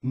What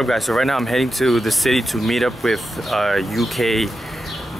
up guys, so right now I'm heading to the city to meet up with uh, a UK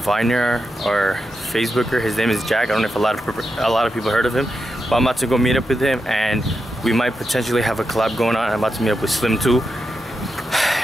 Viner or Facebooker. His name is Jack. I don't know if a lot of a lot of people heard of him, but I'm about to go meet up with him and we might potentially have a collab going on. I'm about to meet up with Slim too.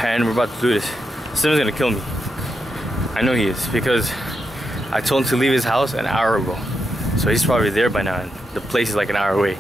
And we're about to do this. Slim's gonna kill me. I know he is because I told him to leave his house an hour ago. So he's probably there by now and the place is like an hour away.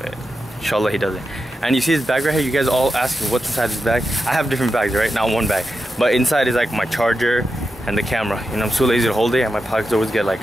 But inshallah he doesn't. And you see his bag right here? You guys all asking what's inside this bag? I have different bags, right? Not one bag. But inside is like my charger and the camera. You know, I'm too lazy to hold it and my pockets always get like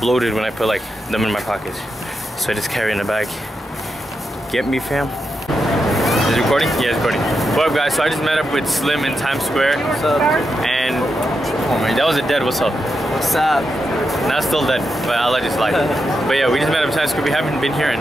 bloated when I put like them in my pockets. So I just carry in the bag. Get me fam? Is it recording? Yeah, it's recording. What up guys? So I just met up with Slim in Times Square. What's up? And oh man, that was a dead what's up. What's up? Not still dead, but I'll let you but yeah, we just met up in Times Square. We haven't been here in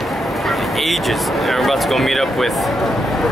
ages. And we're about to go meet up with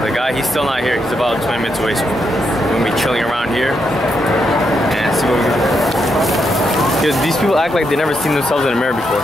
the guy. He's still not here. He's about 20 minutes away. So we're gonna be chilling around here and see what we can Because these people act like they never seen themselves in a mirror before.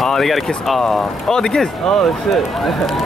Oh, they got a kiss. Oh, oh, they kissed. Oh shit.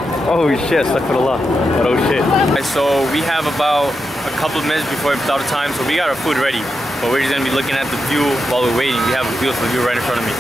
Oh shit, stuck for the law. But oh shit. So we have about a couple of minutes before it's out of time, so we got our food ready. But we're just gonna be looking at the view while we're waiting. We have a beautiful view right in front of me.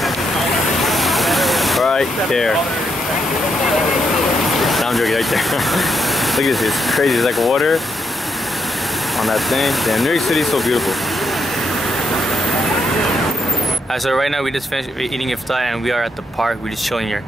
Right there. No, I'm joking, right there. Look at this, it's crazy. It's like water on that thing. Damn, New York City is so beautiful. Alright, so right now we just finished eating iftar and we are at the park. We're just chilling here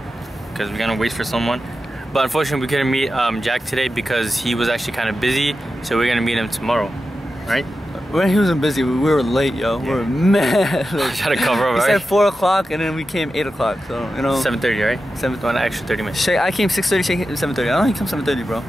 because we're gonna wait for someone. But unfortunately, we couldn't meet um, Jack today because he was actually kind of busy. So we're gonna meet him tomorrow, right? When he wasn't busy, we were late, yo. We were mad. I tried to cover up, right? said 4 o'clock and then we came 8 o'clock, so, you know. 7.30, right? 7, one extra 30 minutes. Shay, I came 6.30, Shay came 7.30. I don't think he come 7.30, bro. You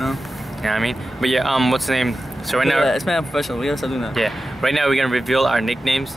know what I mean? But yeah, um, what's the name? So right Yeah, now, it's man professional. We gotta start doing that. yeah, right now we're gonna reveal our nicknames.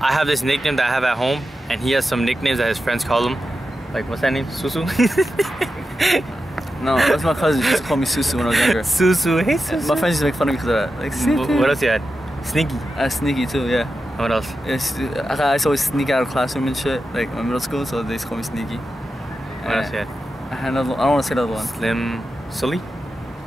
I have this nickname that I have at home, and he has some nicknames that his friends call him. Like, what's that name? Susu? No, that's my cousin. She used to call me Susu when I was younger. Susu, hey Susu. My friends used to make fun of me because of that. Like, Wh- What else you had? Sneaky. I sneaky too, yeah. What else? Yes, I, I used to always sneak out of classroom and shit, like my middle school, so they used to call me sneaky. What else you had? I had another. I don't want to say the other one. Slim Sully?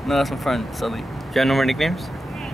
No, that's my friend, Sully. got no more nicknames?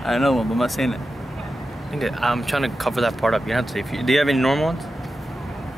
I know one, but I'm not saying it. I think that- I'm trying to cover that part up. You don't have to say. If you, do you have any normal ones?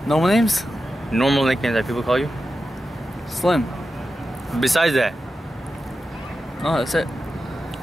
Normal names? Normal nicknames that people call you? Slim. Besides that, No, that's it.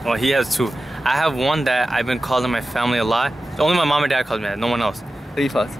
well, he has two. I have one that I've been calling my family a lot. Only my mom and dad calls me that. No one else. Rifat.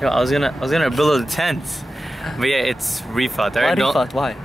Yo, I was gonna, I was gonna build a tent, but yeah, it's Rifat. Why Alright, Rifat? Why?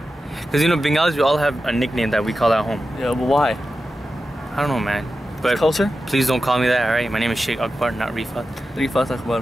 Because you know, Bengalis, we all have a nickname that we call at home. Yeah, but why? I don't know, man. But Culture? please don't call me that. Alright, my name is Sheikh Akbar, not Rifat. Rifat Akbar.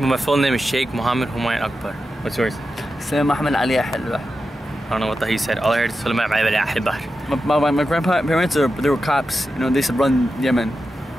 But my full name is Sheikh Mohammed Humayun Akbar. What's yours? Sam Ahmed Ali Ahilbah. I don't know what the he said. All I heard is Sulaiman Ibn Ahlibar. My, my, my, my grandparents, are, they were cops. You know, they used to run Yemen.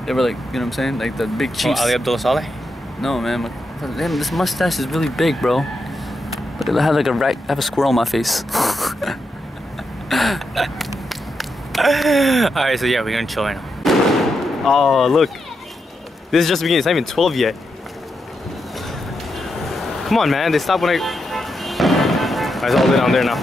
They were like, you know what I'm saying? Like the big Oh, chiefs. Ali Abdullah Saleh? no, man. My, damn, this mustache is really big, bro. But I have like a rat, I have a squirrel on my face. Alright, so yeah, we're gonna chill right now. Oh, look. This is just beginning. It's not even 12 yet. Come on, man. They stopped when I. Alright, it's all the way down there now.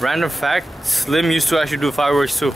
Random fact Slim used to actually do fireworks too.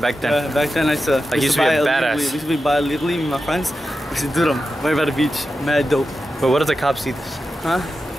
Back then. Uh, back then, I used to, Like, used to be buy a illegally- badass. We used to buy illegally with my friends. We used to do them right by the beach. Mad dope. but what if the cops see this? Huh?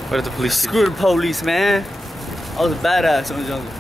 What if the police see Screw the police, man. I was a badass when I was younger.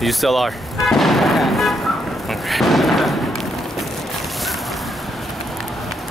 You still are.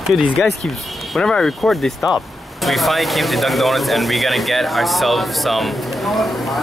Dude, these guys keep. Whenever I record, they stop. We finally came to Dunkin' Donuts and we're gonna get ourselves some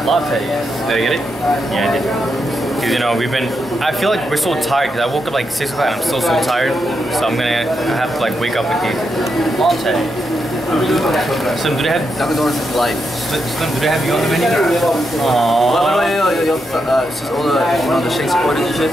lattes. Did I get it? Yeah, I did. Because, you know, we've been. I feel like we're so tired because I woke up like 6 o'clock and I'm still so tired. So I'm gonna I have to like wake up with these latte. Slim, do they have Dunkin' Donuts is life. Slim, do they have you on the menu? By the way, yo, yo, yo, uh, just all the, you know, the shakes orders and shit.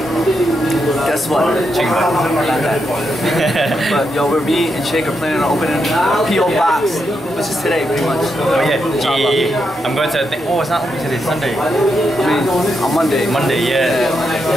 Guess what? Chicken butt. Not that. but yo, we're me and Shake are planning on opening a PO box, which is today, pretty much. Oh yeah, yeah, yeah, yeah. I'm going to. The, oh, it's not open today. Sunday. I mean, on Monday. Monday, yeah.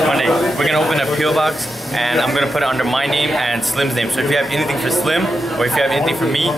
Monday. We're gonna open a PO box, and I'm gonna put it under my name and Slim's name. So if you have anything for Slim, or if you have anything for me,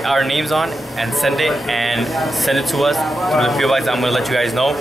write our names on and send it, and send it to us through the PO box. I'm gonna let you guys know.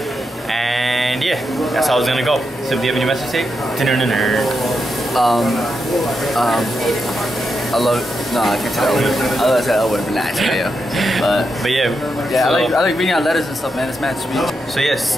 And yeah, that's how it's gonna go. So do you have any message to say? Um, um, I love. No, I can't say that word. I love that L word, but nah, yeah. But But yeah, yeah, so, I like I like reading out letters and stuff, man. It's mad sweet. so yes,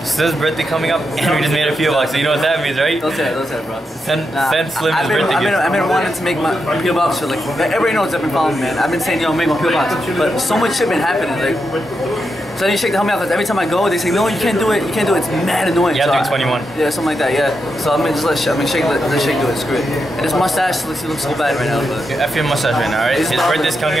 Slim's birthday coming up, and we just made a PO box. So you know what that means, right? Don't say it, don't say it, bro. Send, send Slim I've been, birthday I've been. I've been wanting to make my PO box for like everybody knows I've been following man. I've been saying yo make my PO box, but so much shit been happening. Like, so I need Shake to help me out because every time I go, they say no, you can't do it, you can't do it. It's mad annoying. You have so to be I- 21. Yeah, something like that. Yeah. So I'm gonna just let Shake, I mean Shake let, let Shake do it. Screw it. And his mustache looks he looks so bad right now, but F your mustache right now, alright? His birthday's coming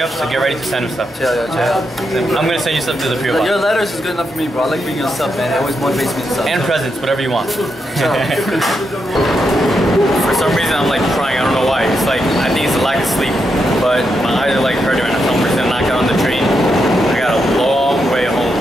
up, so get ready to send him stuff. chill, yo, chill. I'm gonna send you stuff to the PO. Your letters is good enough for me, bro. I like your stuff, man. It always motivates me and stuff. And presents, whatever you want. For some reason, I'm like crying. I don't know why. It's like I think it's a lack of sleep, but my eyes are like hurting right now. So I'm just gonna knock out on the train. I got a long way home.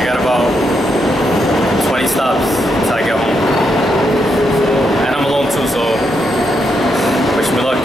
I got about 20 stops until I get home, and I'm alone too. So wish me luck.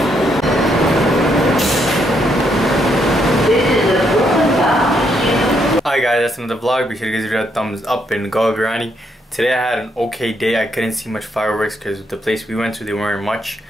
Another vlog. Be sure to give it a thumbs up and go Birani. Today I had an okay day. I couldn't see much fireworks because the place we went to, they weren't much.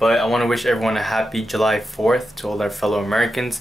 But I want to wish everyone a happy July 4th to all our fellow Americans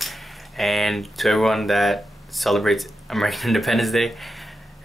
and to everyone that celebrates American Independence Day.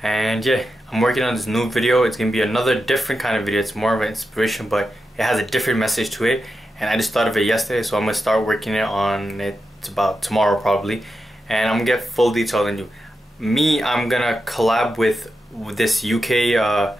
And yeah, I'm working on this new video. It's going to be another different kind of video. It's more of an inspiration, but it has a different message to it. And I just thought of it yesterday, so I'm going to start working on it about tomorrow probably. And I'm to get full detail on you. Me, I'm to collab with, with this UK uh,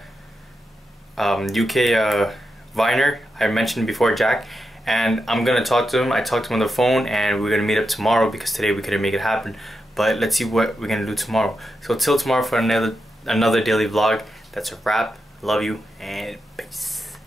um, UK uh, Viner I mentioned before, Jack, and I'm gonna talk to him. I talked to him on the phone, and we're gonna meet up tomorrow because today we couldn't make it happen. But let's see what we're gonna do tomorrow. So till tomorrow for another another daily vlog. That's a wrap. Love you and peace.